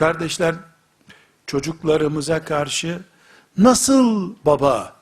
Kardeşler, çocuklarımıza karşı nasıl baba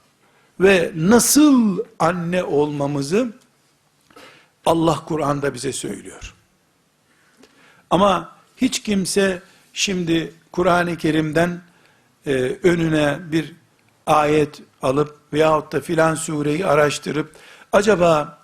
ve nasıl anne olmamızı Allah Kur'an'da bize söylüyor. Ama hiç kimse şimdi Kur'an-ı Kerim'den e, önüne bir ayet alıp veyahut da filan sureyi araştırıp acaba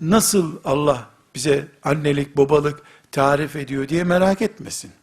nasıl Allah bize annelik babalık tarif ediyor diye merak etmesin.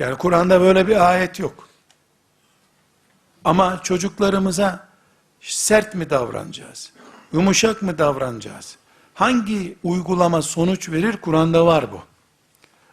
Yani Kur'an'da böyle bir ayet yok. Ama çocuklarımıza sert mi davranacağız? Yumuşak mı davranacağız? Hangi uygulama sonuç verir? Kur'an'da var bu.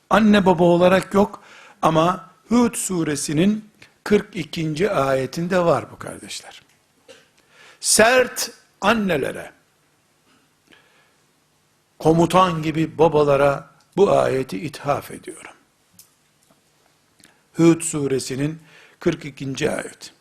Anne baba olarak yok ama Hud suresinin 42. ayetinde var bu kardeşler. Sert annelere, komutan gibi babalara bu ayeti ithaf ediyorum. Hud suresinin 42. ayet.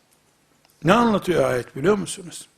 Ne anlatıyor ayet biliyor musunuz?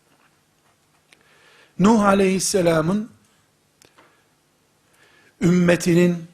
Nuh aleyhisselamın ümmetinin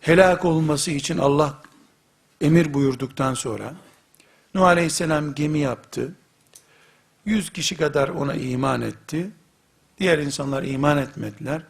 helak olması için Allah emir buyurduktan sonra Nuh aleyhisselam gemi yaptı. Yüz kişi kadar ona iman etti. Diğer insanlar iman etmediler.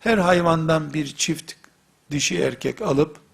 Her hayvandan bir çift dişi erkek alıp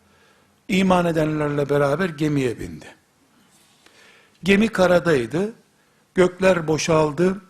iman edenlerle beraber gemiye bindi. Gemi karadaydı. Gökler boşaldı.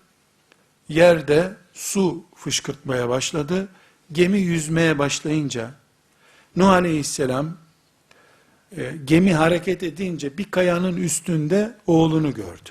Yerde su fışkırtmaya başladı. Gemi yüzmeye başlayınca Nuh Aleyhisselam e, gemi hareket edince bir kayanın üstünde oğlunu gördü.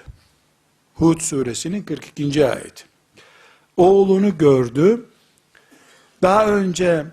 Hud suresinin 42. ayet. Oğlunu gördü. Daha önce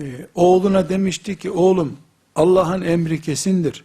e, oğluna demişti ki oğlum Allah'ın emri kesindir.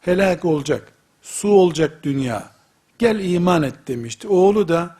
Helak olacak. Su olacak dünya. Gel iman et demişti. Oğlu da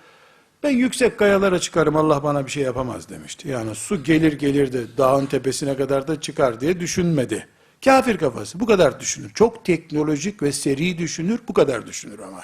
ben yüksek kayalara çıkarım Allah bana bir şey yapamaz demişti. Yani su gelir gelir de dağın tepesine kadar da çıkar diye düşünmedi. Kafir kafası bu kadar düşünür. Çok teknolojik ve seri düşünür bu kadar düşünür ama.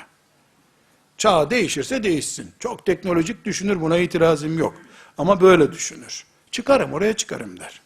Çağ değişirse değişsin. Çok teknolojik düşünür buna itirazım yok. Ama böyle düşünür. Çıkarım oraya çıkarım der.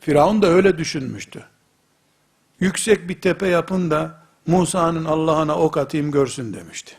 Firavun da öyle düşünmüştü. Yüksek bir tepe yapın da Musa'nın Allah'ına ok atayım görsün demişti.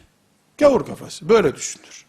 Gavur kafası böyle düşünür.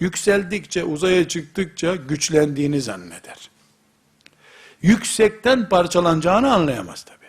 Yükseldikçe uzaya çıktıkça güçlendiğini zanneder. Yüksekten parçalanacağını anlayamaz tabi.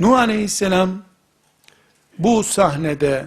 Nuh Aleyhisselam bu sahnede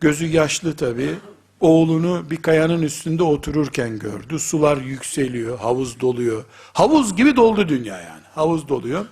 gözü yaşlı tabi oğlunu bir kayanın üstünde otururken gördü. Sular yükseliyor, havuz doluyor. Havuz gibi doldu dünya yani. Havuz doluyor.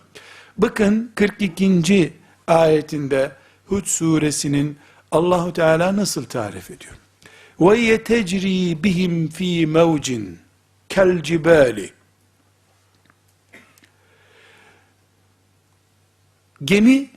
Bakın 42. ayetinde Hud suresinin Allahu Teala nasıl tarif ediyor? Ve yetecri bihim fi mevcin kel cibali. Gemi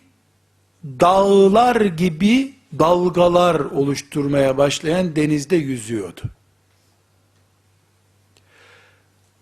dağlar gibi dalgalar oluşturmaya başlayan denizde yüzüyordu.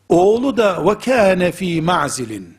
Oğlu da ve kâne fî ma'zilin.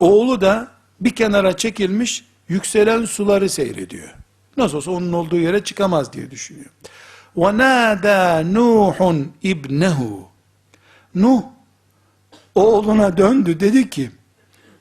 Oğlu da bir kenara çekilmiş yükselen suları seyrediyor. Nasıl olsa onun olduğu yere çıkamaz diye düşünüyor. وَنَادَى نُوحٌ ibnehu. Nuh oğluna döndü dedi ki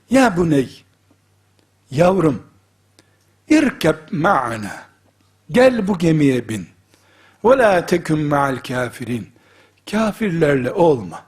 ya bu ney? Yavrum irkeb ma'ana gel bu gemiye bin ve la tekun ma'al kafirin kafirlerle olma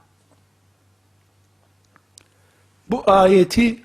bu ayeti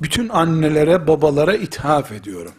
bütün annelere babalara ithaf ediyorum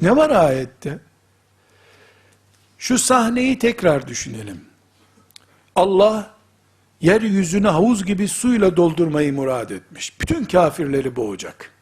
ne var ayette? Şu sahneyi tekrar düşünelim. Allah yeryüzünü havuz gibi suyla doldurmayı murad etmiş. Bütün kafirleri boğacak.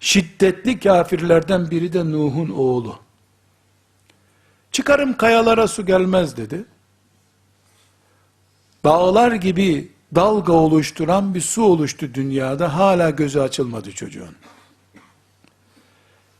Şiddetli kafirlerden biri de Nuh'un oğlu. Çıkarım kayalara su gelmez dedi. Dağlar gibi dalga oluşturan bir su oluştu dünyada. Hala gözü açılmadı çocuğun.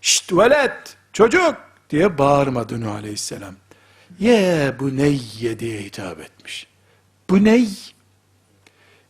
Şşt velet, çocuk diye bağırmadı Nuh Aleyhisselam. Ye bu neyye diye hitap etmiş. Bu ney?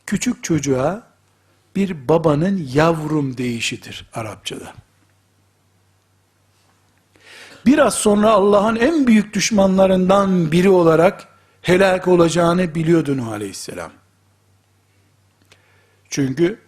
Küçük çocuğa bir babanın yavrum deyişidir Arapçada. Biraz sonra Allah'ın en büyük düşmanlarından biri olarak helak olacağını biliyordu Nuh Aleyhisselam. Çünkü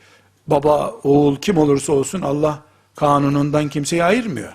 baba, oğul kim olursa olsun Allah kanunundan kimseyi ayırmıyor.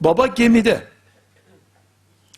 Baba gemide.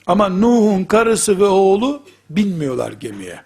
Ama Nuh'un karısı ve oğlu binmiyorlar gemiye.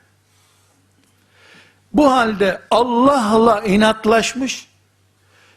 Bu halde Allah'la inatlaşmış,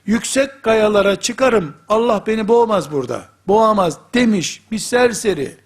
yüksek kayalara çıkarım, Allah beni boğmaz burada, boğamaz demiş bir serseri,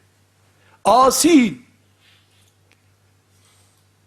asi,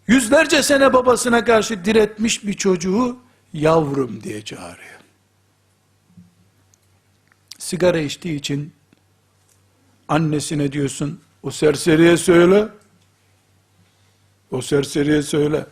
yüzlerce sene babasına karşı diretmiş bir çocuğu yavrum diye çağırıyor. Sigara içtiği için annesine diyorsun, o serseriye söyle, o serseriye söyle.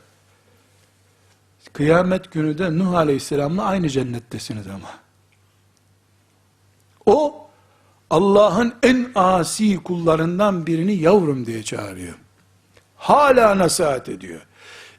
Kıyamet günü de Nuh Aleyhisselam'la aynı cennettesiniz ama. O Allah'ın en asi kullarından birini yavrum diye çağırıyor. Hala nasihat ediyor.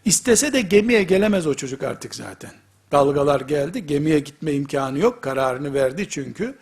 İstese de gemiye gelemez o çocuk artık zaten. Dalgalar geldi, gemiye gitme imkanı yok. Kararını verdi çünkü.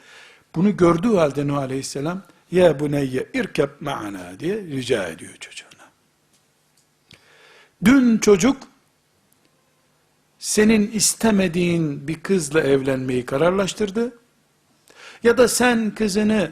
Bunu gördüğü halde Nuh Aleyhisselam, ya buneyye irkeb ma'ana diye rica ediyor çocuğuna. Dün çocuk, senin istemediğin bir kızla evlenmeyi kararlaştırdı. Ya da sen kızını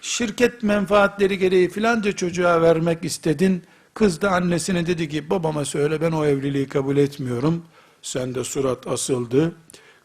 şirket menfaatleri gereği filanca çocuğa vermek istedin. Kız da annesine dedi ki babama söyle ben o evliliği kabul etmiyorum. Sen de surat asıldı.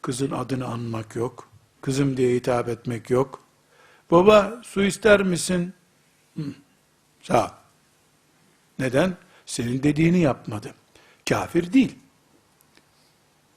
Kızın adını anmak yok. Kızım diye hitap etmek yok. Baba su ister misin? Hı, sağ. Neden? Senin dediğini yapmadı. Kafir değil.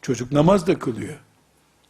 Çocuk namaz da kılıyor.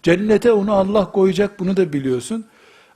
Cennete onu Allah koyacak bunu da biliyorsun.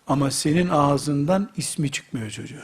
Ama senin ağzından ismi çıkmıyor çocuğun.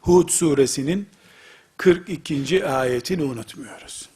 Hud suresinin 42. ayetini unutmuyoruz.